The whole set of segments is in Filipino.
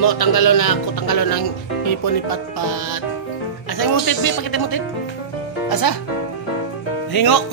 Amo, tanggalo na ako, tanggalo ng hipon ni Patpat. Asa yung mutit, Bi? Pakita mutit. Asa? Hingo.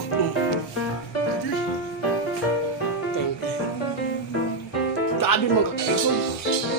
Grabe mong kakaipon.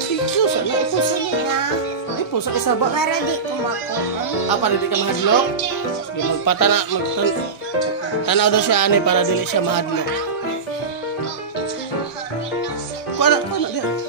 Ipos, ano? Ipos, ano? Na, Ipos, sa kasaba. para di kumakuan. Ah, para di ka mahadlok? Sige, magpatana, magtan... Tanaw daw siya, ani, para dili siya mahadlok. Para, para, di.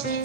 Eh,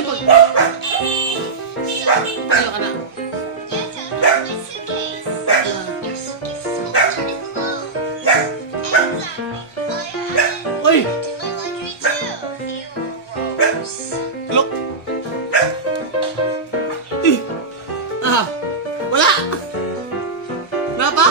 pag... Ano ka na? Oi. Look! Ih! Ah! Wala! Napa?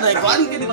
Ada ikan ke di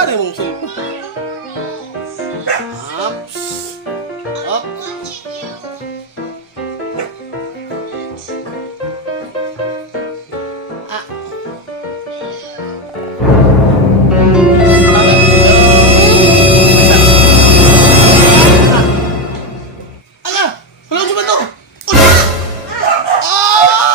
말해 멍청이